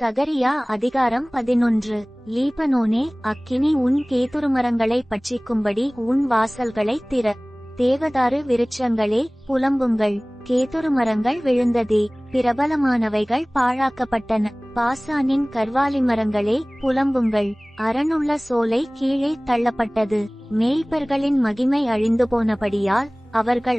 சகரியா அதிகாரம் பதினொன்று. லீபனோனே அக்கினி உன் கேதுருமரங்களை பட்சிக்கும்படி உன் வாசல்களை திற. தேவதாரு விருட்சங்களே புலம்புங்கள். கேதுருமரங்கள் விழுந்ததே பிரபலமானவைகள் பாழாக்கப்பட்டன. பாசானின் கர்வாலி மரங்களே புலம்புங்கள். அரணுள்ள சோலை கீழே தள்ளப்பட்டது. மேய்ப்பர்களின் மகிமை அழிந்து போனபடியால் அவர்கள்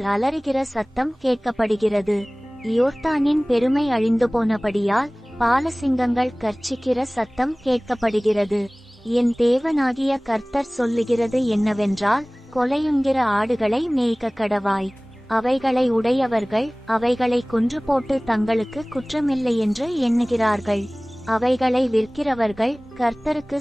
அலறுகிற சத்தம் கேட்கப்படுகிறது. யோர்தானின் பெருமை அழிந்து போனபடியால் பாலசிங்கங்கள் கர்ச்சிக்கிற சத்தம் கேட்கப்படுகிறது. என் தேவனாகிய கர்த்தர் சொல்லுகிறது என்னவென்றால் கொலையுங்கிற ஆடுகளை மேய்க்க கடவாய். அவைகளை உடையவர்கள் அவைகளை கொன்று போட்டு தங்களுக்கு குற்றமில்லை என்று எண்ணுகிறார்கள். அவைகளை விற்கிறவர்கள் கர்த்தருக்கு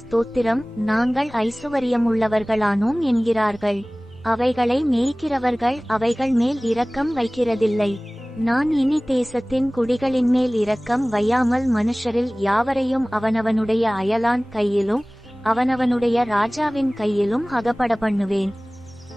ஸ்தோத்திரம் நாங்கள் ஐசுவரியமுள்ளவர்களானோம் என்கிறார்கள். அவைகளை மேய்க்கிறவர்கள் அவைகள் மேல் இரக்கம் வைக்கிறதில்லை. நான் இனி தேசத்தின் குடிகளின் மேல் இரக்கம் வையாமல் மனுஷரில் யாவரையும் அவனவனுடைய அயலான் கையிலும் அவனவனுடைய ராஜாவின் கையிலும் அகப்பட பண்ணுவேன்.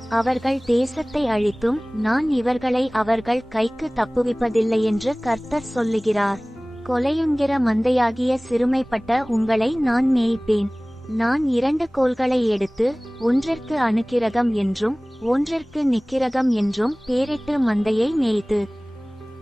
அவர்கள் தேசத்தை அழித்தும் நான் இவர்களை அவர்கள் கைக்கு தப்புவிப்பதில்லை என்று கர்த்தர் சொல்லுகிறார். கொலையுங்கிற மந்தையாகிய சிறுமைப்பட்ட உங்களை நான் மேய்ப்பேன். நான் இரண்டு கோல்களை எடுத்து ஒன்றிற்கு அணுக்கிரகம் என்றும் ஒன்றிற்கு நிக்கிரகம் என்றும் பேரிட்டு மந்தையை மேய்த்து.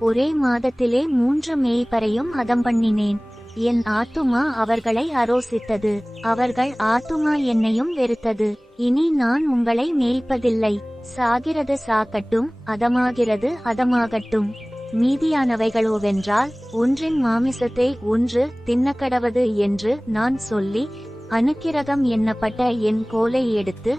ஒரே மாதத்திலே மூன்று மேய்ப்பரையும் அதம் பண்ணினேன். என் ஆத்துமா அவர்களை அரோசித்தது. அவர்கள் ஆத்துமா என்னையும் வெறுத்தது. இனி நான் உங்களை மேய்ப்பதில்லை. சாகிறது சாக்கட்டும் அதமாகிறது அதமாகட்டும். மீதியானவைகளோவென்றால் ஒன்றின் மாமிசத்தை ஒன்று தின்னக்கடவது என்று நான் சொல்லி அணுக்கிரகம் எண்ணப்பட்ட என் கோலை எடுத்து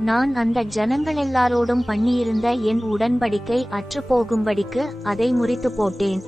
நான் அந்த ஜனங்களெல்லாரோடும் பண்ணியிருந்த என் உடன்படிக்கை அற்றுப்போகும்படிக்கு அதை முறித்து போட்டேன்.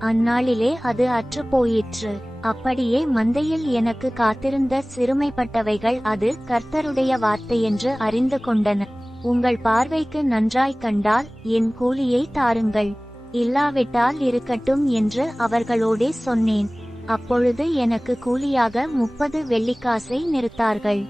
அந்நாளிலே அது அற்று போயிற்று. அப்படியே மந்தையில் எனக்கு காத்திருந்த சிறுமைப்பட்டவைகள் அது கர்த்தருடைய வார்த்தை என்று அறிந்து கொண்டன. உங்கள் பார்வைக்கு நன்றாய் கண்டால் என் கூலியை தாருங்கள். இல்லாவிட்டால் இருக்கட்டும் என்று அவர்களோடே சொன்னேன். அப்பொழுது எனக்கு கூலியாக முப்பது வெள்ளிக்காசை நிறுத்தார்கள்.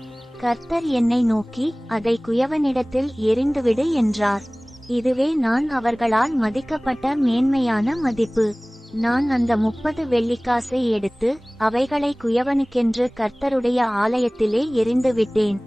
கர்த்தர் என்னை நோக்கி அதை குயவனிடத்தில் எரிந்துவிடு என்றார். இதுவே நான் அவர்களால் மதிக்கப்பட்ட மேன்மையான மதிப்பு. நான் அந்த முப்பது வெள்ளிக்காசை எடுத்து அவைகளை குயவனுக்கென்று கர்த்தருடைய ஆலயத்திலே எரிந்து விட்டேன்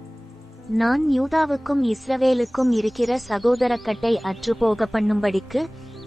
நான் யூதாவுக்கும் இஸ்ரவேலுக்கும் இருக்கிற சகோதரக்கட்டை அற்றுப்போக பண்ணும்படிக்கு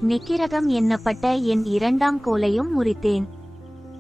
நிக்கிரகம் எண்ணப்பட்ட என் இரண்டாம் கோலையும் முறித்தேன்.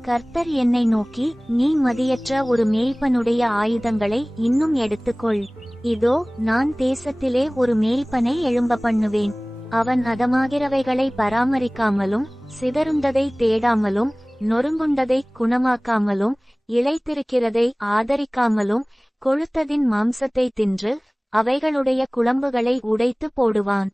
கர்த்தர் என்னை நோக்கி நீ மதியற்ற ஒரு மேய்ப்பனுடைய ஆயுதங்களை இன்னும் எடுத்துக்கொள். இதோ நான் தேசத்திலே ஒரு மேய்ப்பனை எழும்ப பண்ணுவேன். அவன் அதமாகிறவைகளை பராமரிக்காமலும் சிதறுந்ததை தேடாமலும் நொறுங்குண்டதை குணமாக்காமலும் இழைத்திருக்கிறதை ஆதரிக்காமலும் கொழுத்ததின் மாம்சத்தை தின்று அவைகளுடைய குழம்புகளை உடைத்து போடுவான்.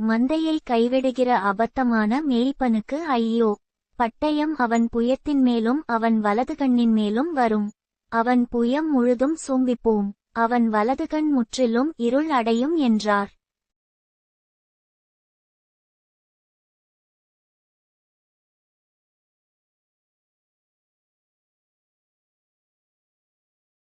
மந்தையை கைவிடுகிற அபத்தமான மேய்ப்பனுக்கு ஐயோ! பட்டயம் அவன் புயத்தின் மேலும் அவன் வலது கண்ணின் மேலும் வரும். அவன் புயம் முழுதும் சூம்பிப்போம். அவன் வலது கண் முற்றிலும் இருள் அடையும் என்றார்.